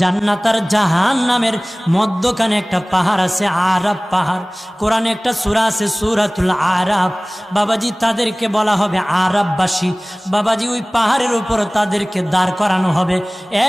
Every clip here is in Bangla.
জান্নাতার জাহান নামের মধ্যখানে একটা পাহাড় আছে, আরাব পাহাড়। কোরআনে একটা সুরা আছে, সুরাতুল আরাব। বাবাজি, তাদেরকে বলা হবে আরাববাসী। বাবাজি, ওই পাহাড়ের উপর তাদেরকে দাঁড় করানো হবে।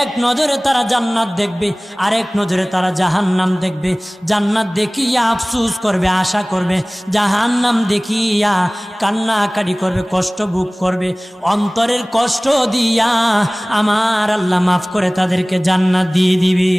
এক নজরে তারা জান্নাত দেখবে আর এক নজরে তারা জাহান্নাম দেখবে। জান্নাত দেখিয়া আফসুস করবে, আশা করবে, জাহান্নাম দেখিয়া কান্নাকাটি করবে, কষ্ট বুক করবে, অন্তরের কষ্ট দিয়া আমার আল্লাহ মাফ করে তাদেরকে জান্নাত দিয়ে দিবি।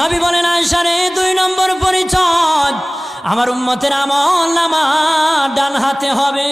নবী বলেন আয়সারে দুই নম্বর পরিচয়, আমার উম্মতের আমল নামা ডান হাতে হবে।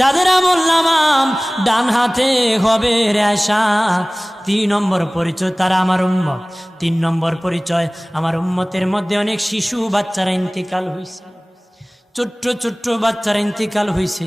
যাদের বললাম ডান হাতে হবে রেশা। তিন নম্বর পরিচয় তারা আমার উম্মত। তিন নম্বর পরিচয়, আমার উম্মতের মধ্যে অনেক শিশু বাচ্চারা ইন্তিকাল হয়েছে ছোট্ট ছোট্ট বাচ্চারা ইন্তিকাল হয়েছে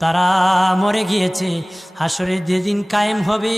তারা মরে গিয়েছে। হাসরে যেদিন কায়েম হবে,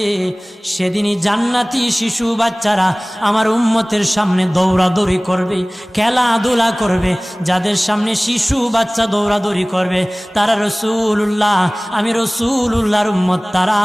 সেদিনই জান্নাতি শিশু বাচ্চারা আমার উম্মতের সামনে দৌড়াদৌড়ি করবে, খেলাধুলা করবে। যাদের সামনে শিশু বাচ্চা দৌড়াদৌড়ি করবে, তারা রসুল্লাহ আমি রসুল্লাহর উম্মত তারা।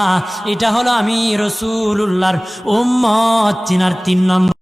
এটা হলো আমি রসুল্লাহর উম্মত চিনার তিন নম্বর।